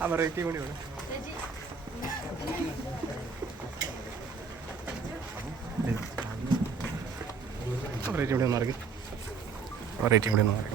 ആ വെറൈറ്റി കൂടി ഇവിടെ വെറൈറ്റി കൂടി ഒന്ന് കൂടി ഒന്ന് ഇറങ്ങി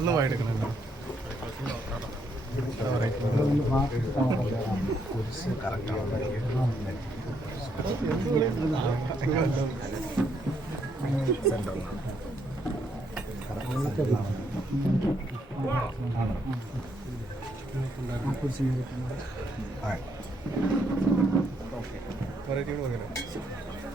ഒന്ന്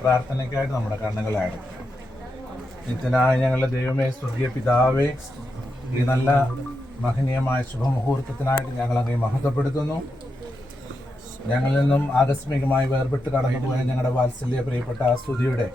പ്രാർത്ഥനയ്ക്കായിട്ട് നമ്മുടെ കണ്ണുകളാണ് നിത്യനായ ഞങ്ങളുടെ ദൈവമേ സ്വർഗീയ പിതാവേ ഈ നല്ല മഹനീയമായ ശുഭമുഹൂർത്തത്തിനായിട്ട് ഞങ്ങൾ അങ്ങേ മഹത്വപ്പെടുത്തുന്നു. ഞങ്ങളിൽ നിന്നും ആകസ്മികമായി വേർപെട്ട് കടന്നുപോയ ഞങ്ങളുടെ വാത്സല്യ പ്രിയപ്പെട്ട ആ സ്തുതിയുടെ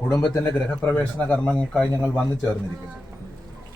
കുടുംബത്തിന്റെ ഗൃഹപ്രവേശന കർമ്മങ്ങൾക്കായി ഞങ്ങൾ വന്നു ചേർന്നിരിക്കുന്നു.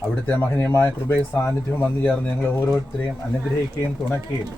അവിടുത്തെ മഹനീയമായ കൃപയും സാന്നിധ്യവും വന്നു ചേർന്ന് ഞങ്ങൾ ഓരോരുത്തരെയും അനുഗ്രഹിക്കുകയും തുണയ്ക്കുകയും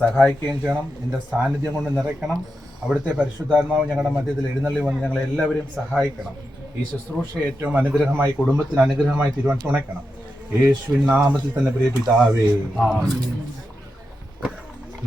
സഹായിക്കുകയും ചെയ്യണം. എന്റെ സാന്നിധ്യം കൊണ്ട് നിറയ്ക്കണം. അവിടുത്തെ പരിശുദ്ധാത്മാവ് ഞങ്ങളുടെ മധ്യത്തിൽ എഴുന്നള്ളി വന്ന് ഞങ്ങളെ എല്ലാവരെയും സഹായിക്കണം. ഈ ശുശ്രൂഷ ഏറ്റവും അനുഗ്രഹമായി കുടുംബത്തിന് അനുഗ്രഹമായി തീരുവാൻ തുണയ്ക്കണം. യേശുവിൻ നാമത്തിൽ തന്നെ പ്രിയ പിതാവേ.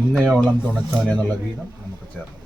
ഇന്നയോളം തുണച്ചോനെന്നുള്ള ഗീതം നമുക്ക് ചേർന്ന്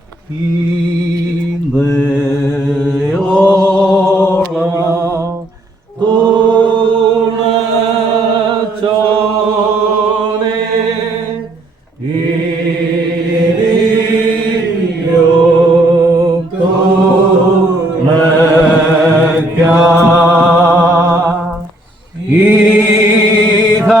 Iha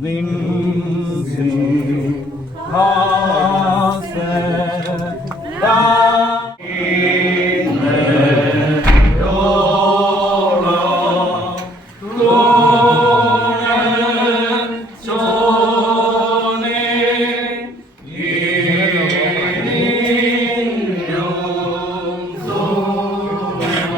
vinci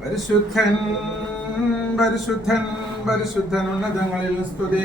പരിശുദ്ധൻ പരിശുദ്ധൻ പരിശുദ്ധൻ ഉന്നതങ്ങളിൽ സ്തുതി.